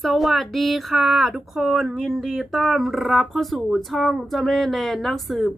สวัสดีค่ะ ทุกคนยินดีต้อนรับเข้าสู่ช่องเจ้าแม่แนนนักสืบ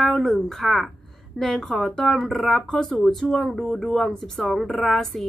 1991 ค่ะ แนนขอต้อนรับเข้าสู่ช่วงดูดวง 12 ราศี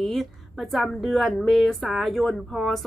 ประจำเดือนเมษายน พศ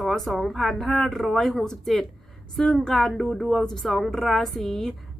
2567 ซึ่งการดูดวง 12 ราศี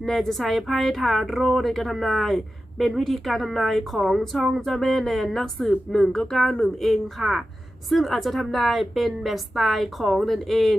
แนนจะใช้ไพ่ทาโร่ในการทำนาย เป็นวิธีการทำนายของช่องเจ้าแม่แนนนักสืบ1991 เองค่ะ ซึ่งอาจจะทำนายเป็นแบบสไตล์ของนันเอง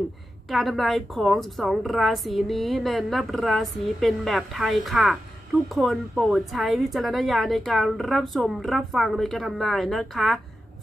การทำนายของ 12 ราศีนี้แนนนับราศีเป็นแบบไทยค่ะ ทุกคนโปรดใช้วิจารณญาณในการรับชมรับฟังในการทำนายนะคะ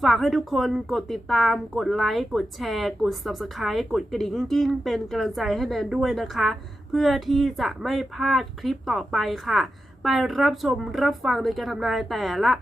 ฝากให้ทุกคนกดติดตาม กดไลค์ กดแชร์ กด subscribe กดกระดิ่งกิ้งเป็นกำลังใจให้แนนด้วยนะคะ เพื่อที่จะไม่พลาดคลิปต่อไปค่ะ ไปรับชมรับฟังในการทำนายแต่ละ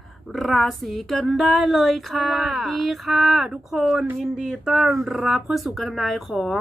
ราศีกันได้เลยค่ะสวัสดีค่ะ ทุกคนยินดีต้อนรับเข้าสู่การทำนายของ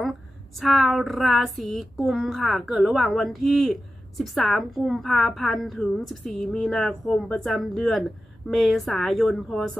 ชาวราศีกุมค่ะ เกิดระหว่างวันที่ 13 กุมภาพันธ์ถึง 14 มีนาคมประจำเดือน เมษายน พศ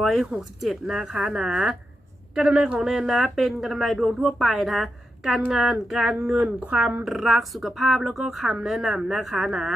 2567 นะคะนะ การดำเนินของแนนนะ เป็นการดำเนินดวงทั่วไปนะคะการงานการเงินความรักสุขภาพแล้วก็คำแนะนำนะคะนะ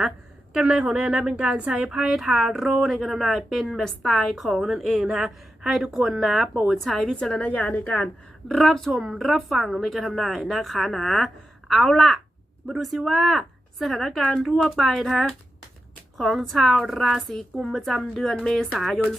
การดำเนินของแนนนะเป็นการใช้ไพ่ทาโร่ในการทำนายเป็นแบบสไตล์ของนั่นเองนะคะให้ทุกคนนะโปรดใช้วิจารณญาณในการรับชมรับฟังในการทำนายนะคะนะเอาละมาดูซิว่าสถานการณ์ทั่วไปนะคะของชาวราศีกุมประจำเดือนเมษายน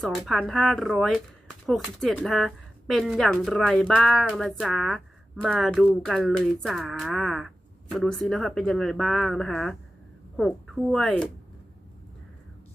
2567 นะคะเป็นอย่างไรบ้างนะจ๊ะ มาดูกันเลยจ้า มาดูซินะคะเป็นยังไงบ้างนะคะ หกถ้วย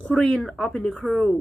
Queen of Pentacle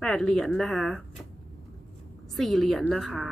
แปดเหรียญนะคะสี่เหรียญนะคะ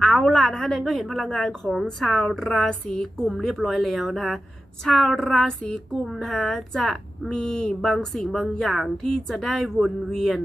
เอาล่ะนะคะแนนก็เห็นพลังงานของชาวราศีกุมเรียบร้อยแล้วนะคะ ชาวราศีกุมนะคะจะมีบางสิ่งบางอย่างที่จะได้วนเวียน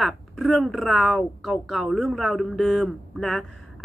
กับเรื่องราวเก่าๆเรื่องราวเดิมๆนะ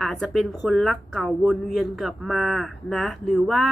อาจจะเป็นคนรักเก่าวนเวียนกลับมานะหรือว่า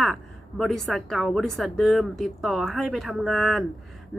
บริษัทเก่าบริษัทเดิมติดต่อให้ไปทำงาน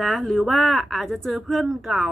นะหรือว่าอาจจะเจอเพื่อนเก่า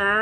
นะ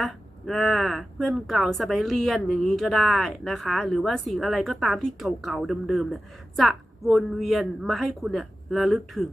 อ่าเพื่อนเก่าสมัยเรียนอย่างนี้ก็ได้นะคะ หรือว่าสิ่งอะไรก็ตามที่เก่าๆเดิมๆเนี่ยจะวนเวียนมาให้คุณเนี่ยระลึกถึง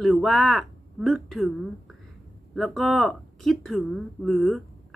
หรือว่านึกถึง แล้วก็คิดถึงหรือ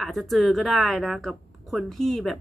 อาจจะเจอก็ได้นะกับคนที่แบบ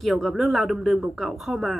เกี่ยวกับเรื่องราวเดิมๆเก่าๆเข้ามา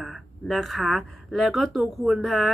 นะคะ แล้วก็ตัวคุณนะ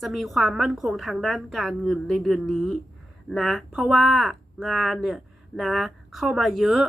จะมีความมั่นคงทางด้านการเงินในเดือนนี้นะเพราะว่างานเนี่ยนะเข้ามาเยอะ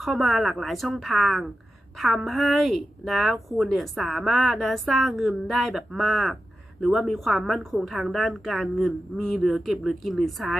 เข้ามาหลากหลายช่องทางทำให้นะคุณเนี่ยสามารถนะสร้างเงินได้แบบมาก หรือว่ามีความมั่นคงทางด้านการเงิน มีเหลือเก็บหลือกินหรือใช้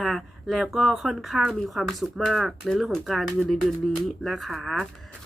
นะแล้วก็ค่อนข้างมีความสุขมากในเรื่องของการเงินในเดือนนี้นะคะ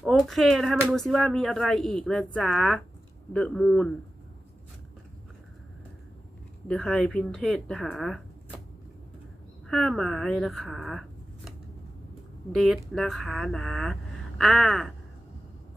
โอเคนะคะมาดูซิว่ามีอะไรอีกนะจ๊ะ The Moon The High Princess น เดอะไฮพินเทสนะคะห้าไม้นะคะเดทนะคะนะอ่า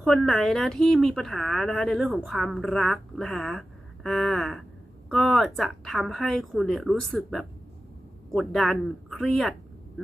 คนไหนนะที่มีปัญหานะคะในเรื่องของความรักนะคะอ่า ก็จะทำให้คุณเนี่ยรู้สึกแบบกดดันเครียด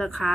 นะคะ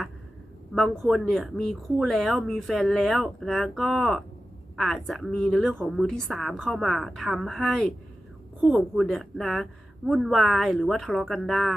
บางคนเนี่ยมีคู่แล้วมีแฟนแล้วนะก็อาจจะมีในเรื่องของมือที่สามเข้ามาทำให้คู่ของคุณเนี่ยนะ วุ่นวายหรือว่าทะเลาะกันได้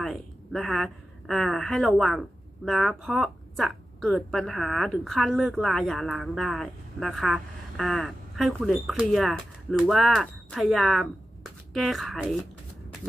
นะคะอ่าให้ระวังนะเพราะจะเกิดปัญหาถึงขั้นเลิกลาอย่าล้างได้นะคะอ่าให้คุณเนี่ยเคลียร์หรือว่าพยายามแก้ไข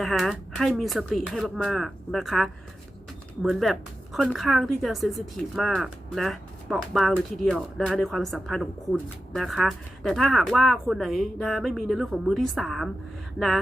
นะคะให้มีสติให้มากๆนะคะ เหมือนแบบค่อนข้างที่จะเซนซิทีฟมากนะเปราะบางเลยทีเดียวนะคะในความสัมพันธ์ของคุณนะคะ แต่ถ้าหากว่าคนไหนนะไม่มีในเรื่องของมือที่สามนะ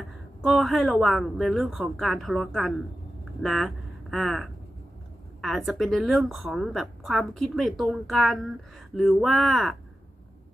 ก็ให้ระวังในเรื่องของการทะเลาะกันนะอ่าอาจจะเป็นในเรื่องของแบบความคิดไม่ตรงกัน หรือว่า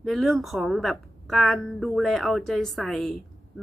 ในเรื่องของแบบการดูแลเอาใจใส่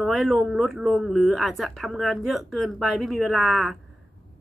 น้อยลงลดลง หรืออาจจะทำงานเยอะเกินไปไม่มีเวลา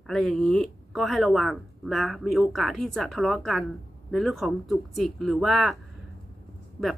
อะไรอย่างนี้ก็ให้ระวังนะ มีโอกาสที่จะทะเลาะกันในเรื่องของจุกจิกหรือว่าแบบ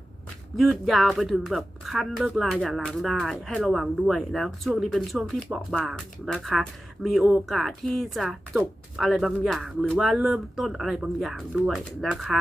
ยืดยาวไปถึงแบบ ขั้นเลิกลาอย่าล้างได้ให้ระวังด้วยนะช่วงนี้เป็นช่วงที่เปราะบางนะคะ มีโอกาสที่จะจบอะไรบางอย่าง หรือว่าเริ่มต้นอะไรบางอย่างด้วยนะคะ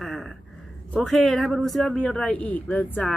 อ่าโโอเคนะคะมาดูซิว่ามีอะไรอีกนะจ๊ะ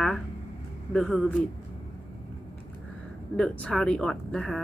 The Hermit The Chariot นะคะ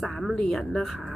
สามเหรียญนะคะ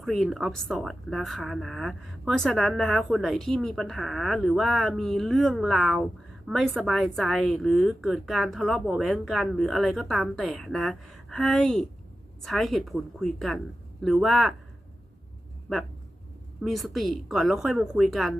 Queen of Swords นะคะนะ เพราะฉะนั้นนะคะ คนไหนที่มีปัญหาหรือว่ามีเรื่องราว ไม่สบายใจหรือเกิดการทะเลาะเบาะแว้งกัน หรืออะไรก็ตามแต่นะ ให้ใช้เหตุผลคุยกัน หรือว่าแบบมีสติก่อนแล้วค่อยมาคุยกัน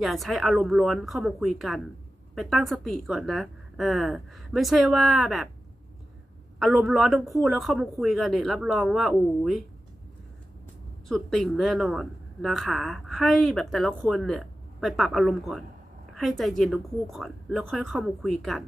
อย่าใช้อารมณ์ร้อนเข้ามาคุยกัน ไปตั้งสติก่อนนะอ่าไม่ใช่ว่าแบบอารมณ์ร้อนทั้งคู่แล้วเข้ามาคุยกันเนี่ยรับรองว่าโอ้ยสุดติ่งแน่นอนนะคะ ให้แบบแต่ละคนเนี่ยไปปรับอารมณ์ก่อน ให้ใจเย็นทั้งคู่ก่อน แล้วค่อยเข้ามาคุยกัน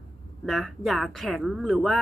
นะ อย่าแข็งหรือว่า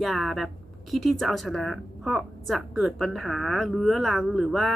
อย่าแบบคิดที่จะเอาชนะ เพราะจะเกิดปัญหาเรื้อรังหรือว่า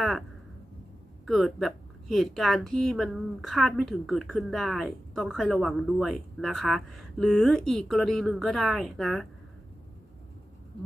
เกิดแบบเหตุการณ์ที่มันคาดไม่ถึงเกิดขึ้นได้ ต้องให้ระวังด้วยนะคะ หรืออีกกรณีหนึ่งก็ได้นะ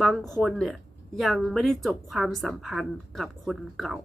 บางคนเนี่ยยังไม่ได้จบความสัมพันธ์กับคนเก่า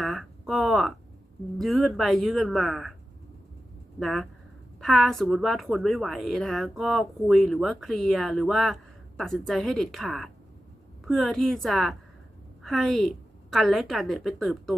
นะ ก็ยื้อกันไปยื้อกันมา นะ ถ้าสมมติว่าทนไม่ไหวนะคะก็คุยหรือว่าเคลียร์หรือว่าตัดสินใจให้เด็ดขาด เพื่อที่จะให้กันและกันเนี่ยไปเติบโต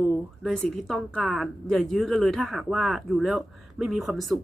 ในสิ่งที่ต้องการ อย่ายื้อกันเลยถ้าหากว่าอยู่แล้วไม่มีความสุข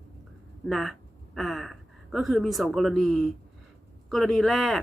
นะอ่าก็คือมีสองกรณี กรณีแรก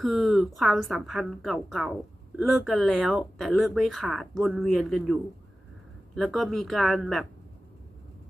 คือความสัมพันธ์เก่าๆเลิกกันแล้ว แต่เลิกไม่ขาดวนเวียนกันอยู่ แล้วก็มีการแบบ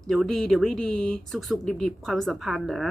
เดี๋ยวดีเดี๋ยวไม่ดีสุกสุกดิบดิบความสัมพันธ์นะ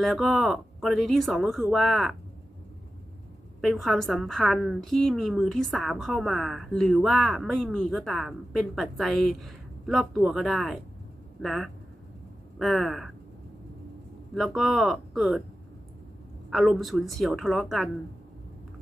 แล้วก็กรณีที่สองก็คือว่า เป็นความสัมพันธ์ที่มีมือที่สามเข้ามา หรือว่าไม่มีก็ตาม เป็นปัจจัยรอบตัวก็ได้นะ อ่า แล้วก็เกิดอารมณ์ฉุนเฉียวทะเลาะกัน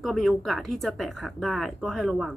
ก็มีโอกาสที่จะแตกหักได้ก็ให้ระวัง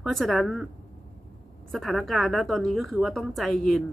เพราะฉะนั้นสถานการณ์นะตอนนี้ก็คือว่าต้องใจเย็น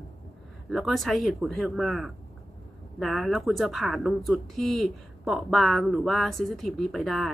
แล้วก็ใช้เหตุผลให้มากๆนะแล้วคุณจะผ่านตรงจุดที่เปราะบางหรือว่าเซนซิทีฟนี้ไปได้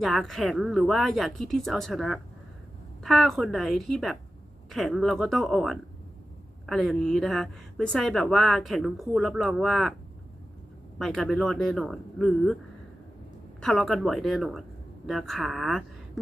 อย่าแข็งหรือว่าอย่าคิดที่จะเอาชนะ ถ้าคนไหนที่แบบแข็งเราก็ต้องอ่อน อะไรอย่างนี้นะคะ ไม่ใช่แบบว่าแข่งทั้งคู่รับรองว่าไปกันไม่รอดแน่นอน หรือทะเลาะกันบ่อยแน่นอนนะคะ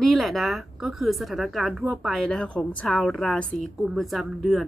นี่แหละนะ ก็คือสถานการณ์ทั่วไปนะคะของชาวราศีกุมประจำเดือน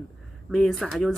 เมษายน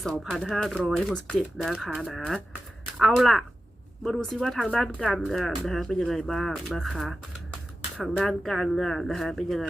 2567 นะคะนะ เอาละมาดูซิว่าทางด้านการงานนะคะเป็นยังไงบ้างนะคะ ทางด้านการงานนะคะเป็นยังไง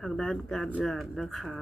ทางด้านการงานนะคะ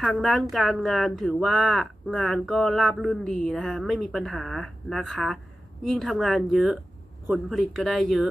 ทางด้านการงานถือว่างานก็ราบรื่นดีนะคะไม่มีปัญหานะคะ ยิ่งทำงานเยอะผลผลิตก็ได้เยอะ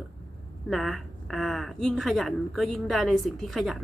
นะ อ่า ยิ่งขยันก็ยิ่งได้ในสิ่งที่ขยัน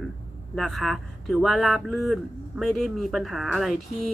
นะคะ ถือว่าราบลื่นไม่ได้มีปัญหาอะไรที่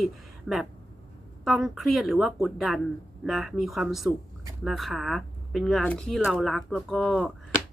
แบบต้องเครียดหรือว่ากดดันนะ มีความสุขนะคะ เป็นงานที่เรารักแล้วก็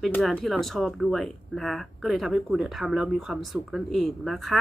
เป็นงานที่เราชอบด้วยนะคะก็เลยทำให้คุณเนี่ยทำแล้วมีความสุขนั่นเองนะคะ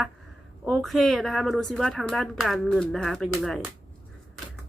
โอเคนะคะ มาดูซิว่าทางด้านการเงินนะคะ เป็นยังไง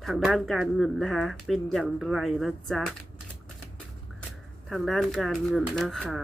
ทางด้านการเงินนะคะ เป็นอย่างไรนะจ๊ะ ทางด้านการเงินนะคะ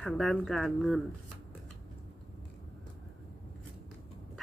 ทางด้านการเงิน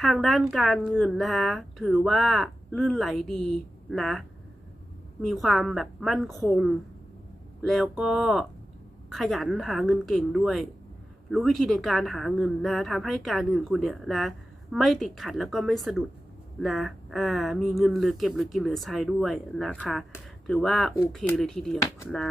ทางด้านการเงินนะคะ ถือว่าลื่นไหลดีนะ มีความแบบมั่นคง แล้วก็ขยันหาเงินเก่งด้วย รู้วิธีในการหาเงินนะทำให้การเงินคุณเนี่ยนะ ไม่ติดขัดแล้วก็ไม่สะดุดนะอ่ามีเงินเหลือเก็บหรือกินเหลือใช้ด้วยนะคะ ถือว่าโอเคเลยทีเดียวนะ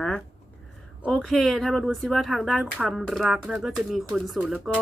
โอเคถ้ามาดูซิว่าทางด้านความรักนะก็จะมีคนโสดแล้วก็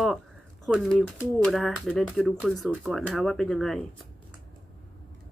คนมีคู่นะคะเดี๋ยวเดนจะดูคนโสดก่อนนะคะว่าเป็นยังไง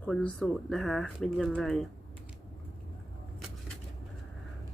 คนโสดนะคะเป็นยังไง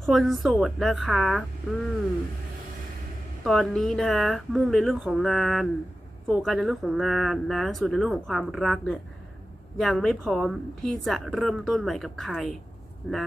คนโสดนะคะ อืมตอนนี้นะคะมุ่งในเรื่องของงาน โฟกัสในเรื่องของงานนะ ส่วนในเรื่องของความรักเนี่ยยังไม่พร้อมที่จะเริ่มต้นใหม่กับใครนะ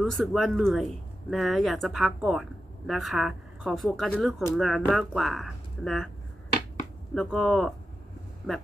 รู้สึกว่าเหนื่อย นะอยากจะพักก่อนนะคะ ขอโฟกัสในเรื่องของงานมากกว่านะ แล้วก็แบบ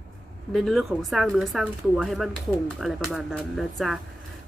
ในเรื่องของสร้างเนื้อสร้างตัวให้มั่นคงอะไรประมาณนั้นนะจ๊ะ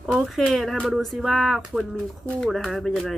โอเคนะคะมาดูซิว่าคนมีคู่นะคะเป็นยังไง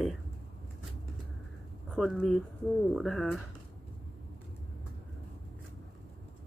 คนมีคู่นะคะ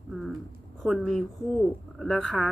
อืมคนมีคู่นะคะ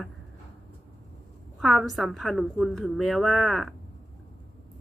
ความสัมพันธ์ของคุณถึงแม้ว่า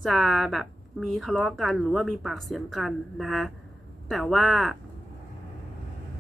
จะแบบ มีทะเลาะกันหรือว่ามีปากเสียงกันนะคะแต่ว่า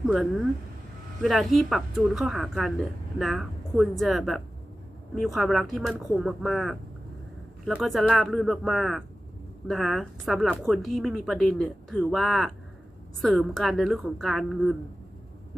เหมือนเวลาที่ปรับจูนเข้าหากันเนี่ยนะ คุณจะแบบมีความรักที่มั่นคงมากๆ แล้วก็จะราบรื่นมากๆนะคะสำหรับคนที่ไม่มีประเด็นเนี่ยถือว่าเสริมกันในเรื่องของการเงิน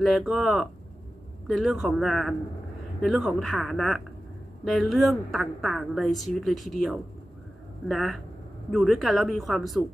แล้วก็ในเรื่องของงาน ในเรื่องของฐานะ ในเรื่องต่างๆในชีวิตเลยทีเดียวนะ อยู่ด้วยกันแล้วมีความสุข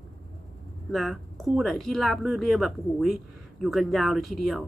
นะ คู่ไหนที่ราบรื่นเนี่ยแบบโอ้ยอยู่กันยาวเลยทีเดียว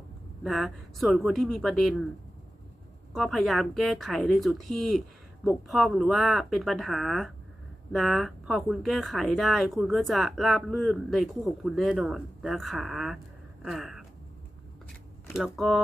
นะส่วนคนที่มีประเด็น ก็พยายามแก้ไขในจุดที่บกพร่องหรือว่าเป็นปัญหานะ พอคุณแก้ไขได้คุณก็จะราบรื่นในคู่ของคุณแน่นอนนะคะอ่าแล้วก็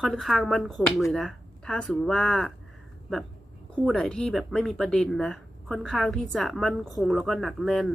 ค่อนข้างมั่นคงเลยนะ ถ้าสมมติว่าแบบคู่ไหนที่แบบไม่มีประเด็นนะ ค่อนข้างที่จะมั่นคงแล้วก็หนักแน่น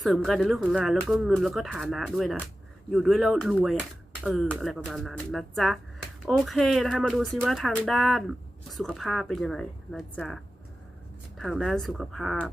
เสริมกันในเรื่องของงานแล้วก็เงินแล้วก็ฐานะด้วยนะ อยู่ด้วยแล้วรวยอะ่ะเอออะไรประมาณนั้นนะจ๊ะ โอเคนะคะมาดูซิว่าทางด้านสุขภาพเป็นยังไงนะจ๊ะ ทางด้านสุขภาพ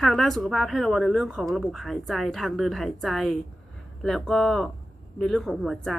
ทางด้านสุขภาพให้ระวังในเรื่องของระบบหายใจทางเดินหายใจ แล้วก็ในเรื่องของหัวใจ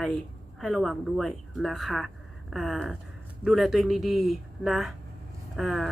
ให้ระวังด้วยนะคะ ดูแลตัวเองดีๆนะ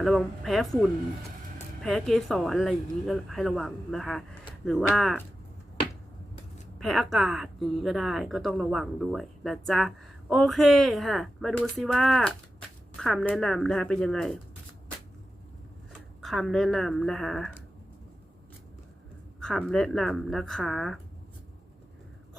ระวังแพ้ฝุ่น แพ้เกสรอะไรอย่างนี้ก็ให้ระวังนะคะ หรือว่า แพ้อากาศอย่างนี้ก็ได้ก็ต้องระวังด้วยนะจ๊ะโอเคค่ะ มาดูซิว่าคำแนะนำนะคะเป็นยังไงคำแนะนำนะคะคำแนะนำนะคะ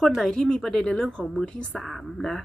คนไหนที่มีประเด็นในเรื่องของมือที่สามนะ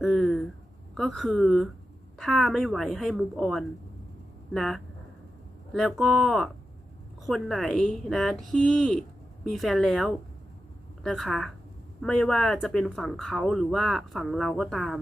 เออก็คือ ถ้าไม่ไหวให้ move on นะ แล้วก็คนไหนนะที่มีแฟนแล้วนะคะ ไม่ว่าจะเป็นฝั่งเขาหรือว่าฝั่งเราก็ตาม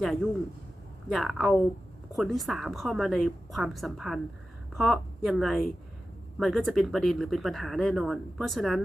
อย่ายุ่ง อย่าเอาคนที่สามเข้ามาในความสัมพันธ์ เพราะยังไงมันก็จะเป็นประเด็นหรือเป็นปัญหาแน่นอน เพราะฉะนั้น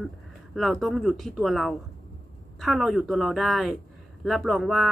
เราต้องหยุดที่ตัวเรา ถ้าเราหยุดตัวเราได้ รับรองว่า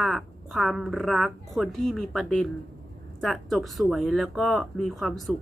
ความรักคนที่มีประเด็น จะจบสวยแล้วก็มีความสุข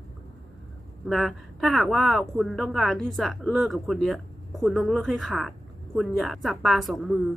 นะ ถ้าหากว่าคุณต้องการที่จะเลิกกับคนเนี้ย คุณต้องเลิกให้ขาด คุณอย่าจับปลาสองมือ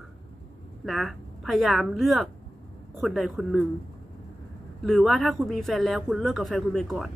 นะ พยายามเลือกคนใดคนหนึ่ง หรือว่าถ้าคุณมีแฟนแล้วคุณเลิกกับแฟนคุณไปก่อน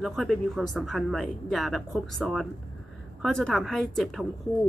แล้วค่อยไปมีความสัมพันธ์ใหม่ อย่าแบบคบซ้อน เพราะจะทำให้เจ็บทั้งคู่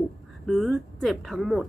หรือเจ็บทั้งหมด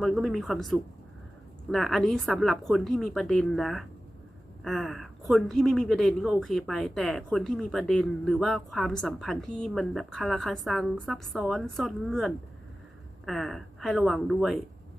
มันก็ไม่มีความสุขนะ อันนี้สำหรับคนที่มีประเด็นนะ อ่า คนที่ไม่มีประเด็นก็โอเคไป แต่คนที่มีประเด็นหรือว่าความสัมพันธ์ที่มันแบบคาราคาซัง ซับซ้อนซ่อนเงื่อน อ่า ให้ระวังด้วย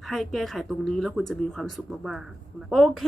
ให้แก้ไขตรงนี้แล้วคุณจะมีความสุขมากๆ โอเค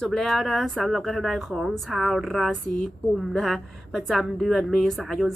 จบแล้วนะสำหรับการทำนายของชาวราศีกุมนะคะประจำเดือนเมษายน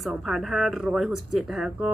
2567 นะคะก็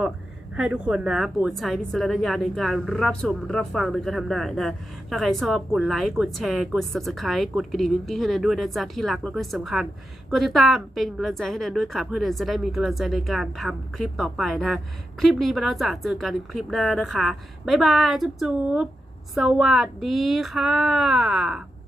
ให้ทุกคนนะโปรดใช้วิจารณญาณในการรับชมรับฟังในการทำนายนะ ถ้าใครชอบกดไลค์ กดแชร์ กด subscribe กดกระดิ่งกิ้งให้แนนด้วยนะจ๊ะที่รักแล้วก็ที่สำคัญ กดติดตามเป็นกำลังใจให้แนนด้วยค่ะ เพื่อแนนจะได้มีกำลังใจในการทำคลิปต่อไปนะ คลิปนี้ไปแล้วจะเจอกันในคลิปหน้านะคะบ๊ายบายจุ๊บๆสวัสดีค่ะ